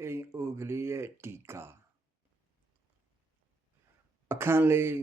အိမ်အိုကလေးရဲ့တီကာအခန်းလေး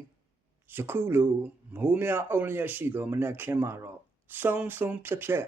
ယခုလိုမိုးများအုံလျက်ရှိသောမနက်ခင်းမှာတော့စုံစုံဖြက်ဖြက်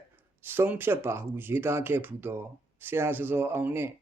စုံဖြက်ပါဟုရေးသားခဲ့ဖူးသောဆရာစောစောအောင်နှင့်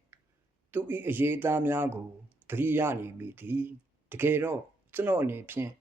သူ၏အရေးသားများကိုသတိရနေမိသည်တကယ်တော့ကျွန်တော်အနေဖြင့်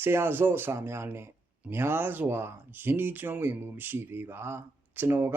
ဆရာစော့စာများနှင့်များစွာယဉ်ဤကျွမ်းဝင်မှုမရှိသေးပါကျွန်တော်က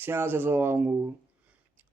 ဆရာစောစောအောင်ကို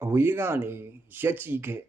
အဝေးကနေရက်ကြည့်ခဲ့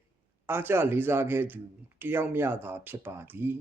အားကြလေးစားခဲ့သူတယောက်မျှသာဖြစ်ပါသည်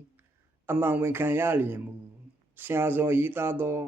အမှန်ဝန်ခံရလျင်မူဆရာဇော်ရေးသားသော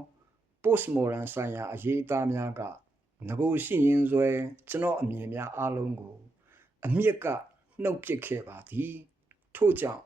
postmodern ဆိုင်ရာအရေးအသားများကငကိုရှိရင်ဆွဲကျွန်တော်အမြင်များအားလုံးကို အမြင့်ကနှုတ်ပစ်ခဲ့ပါသည် ထို့ကြောင့်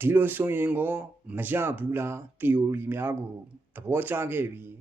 ဒီလိုဆိုရင်ကိုမရဘူးလား theory များကိုသဘောကျခဲ့ပြီး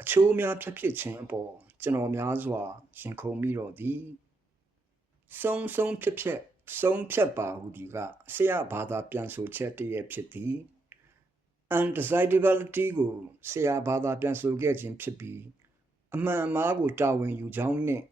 အချိုးများဖြစ်ဖြစ်ခြင်းအပေါ် ကျွန်တော်များစွာရင်ခုန်မိတော့သည်စုံစုံဖြစ်ဖြစ်စုံဖြတ်ပါဟုဒီကဆရာဘာသာပြန်ဆိုချက်တည်းရဲ့ဖြစ်သည် undesirability ကိုဆရာဘာသာပြန်ဆိုခဲ့ခြင်းဖြစ်ပြီးအမှန်အမှားကိုတာဝန်ယူကြောင်းနှင့်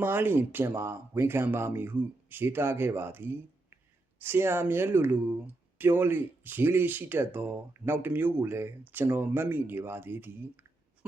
မှားလျင်ပြင်မှာဝန်ခံပါမည်ဟုရေးသားခဲ့ပါသည်ဆရာအမြဲလိုလိုပြောလိရေးလေးရှိတတ်သော နောက်တစ်မျိုးကိုလည်းကျွန်တော်မှတ်မိနေပါသေးသည်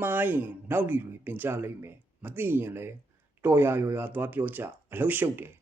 မှားရင်နောက်လီတွေပြင်ကြလိမ့်မယ်မသိရင်လည်းတော်ရရော်ရသွားပြောကြအလုရှုပ်တယ်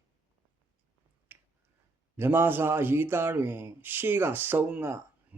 မြမစာအရေးသားတွင် ရှေ့ကစုံက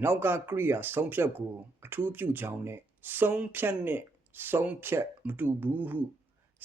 နောက်ကကရိယာဆုံးဖြတ်ကို အထူးပြုကြောင်းနဲ့ဆုံးဖြတ်နဲ့ဆုံးဖြတ်မတူဘူးဟု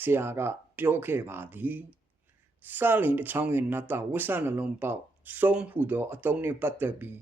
ဆရာက ပြောခဲ့ပါသည်စလင်တစ်ချောင်းရဲ့နတ်တဝဆနှလုံးပေါက်ဆုံးဟုသောအတုံးနှင့်ပတ်သက်ပြီး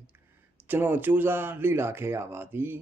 ကျွန်တော်စူးစမ်းလေ့လာခဲ့ရပါသည်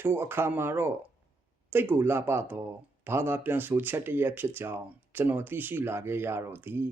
ထိုအခါမှာတော့ တိတ်ကိုလာပသောဘာသာပြန်ဆိုချက်တည်းရဲ့ဖြစ်ကြောင်းကျွန်တော်သိရှိလာခဲ့ရတော့သည်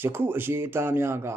ယခုအရေးအသားများက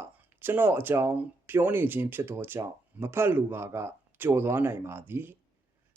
ကျွန်တော်အကြောင်းပြောနေခြင်းဖြစ်သောကြောင့်မဖတ်လိုပါကကြော်သွားနိုင်ပါသည်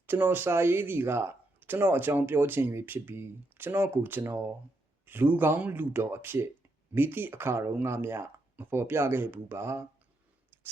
ကျွန်တော်စာရေးသည်ကကျွန်တော်အကြောင်းပြောခြင်း၍ဖြစ်ပြီးကျွန်တော်ကိုကျွန်တော်လူကောင်းလူတော်အဖြစ်မိသည့်အခါတုန်းကမျှမဖော်ပြခဲ့ဘူးပါ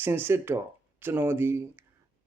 စင်စစ်တော့ကျွန်တော်ဒီ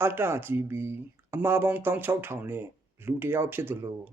အတ္တကြီးပြီး အမှားပေါင်း16000နဲ့လူတစ်ယောက်ဖြစ်တယ်လို့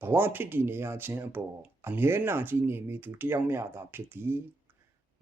ဘဝဖြစ်တည်နေရခြင်းအပေါ်အမြဲနာကြီးနေမိသူတယောက်မျှသာဖြစ်သည်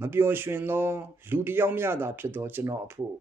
မပျော်ရွှင်သော လူတစ်ယောက်မျှသာဖြစ်သောကျွန်တော်အဖို့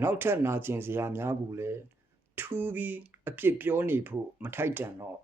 နောက်ထပ်နာကျင်စရာများကိုလည်းထူးပြီးအပြစ်ပြောနေဖို့မထိုက်တန်တော့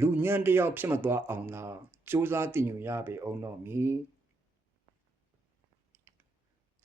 လူညံ့တယောက်ဖြစ်မသွားအောင်သာစူးစမ်းတင်ယူရပေအောင်တော့မည်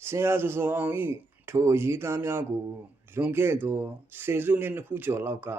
ဆရာစောစောအောင်ဤထိုအရေးသားများကို လွန်ခဲ့သောစေစုနှစ်နှစ်ခုကျော်လောက်က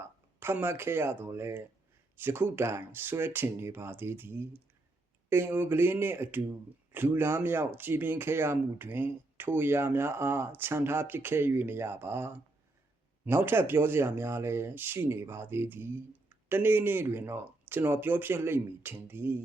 ဖတ်မှတ်ခဲ့ရတော့လဲယခုတိုင်ဆွဲထင်နေပါသေးသည်အိမ်အိုကလေးနှင့်အတူလူလားမြောက်ကြည်ပင်ခဲ့ရမှုတွင် ထိုရာများအားခြံထားပစ်ခဲ့၍မရပါနောက်ထပ်ပြောစရာများလည်းရှိနေပါသေးသည်တနေ့နေ့တွင်တော့ကျွန်တော်ပြောဖြစ်လိမ့်မည်ထင်သည်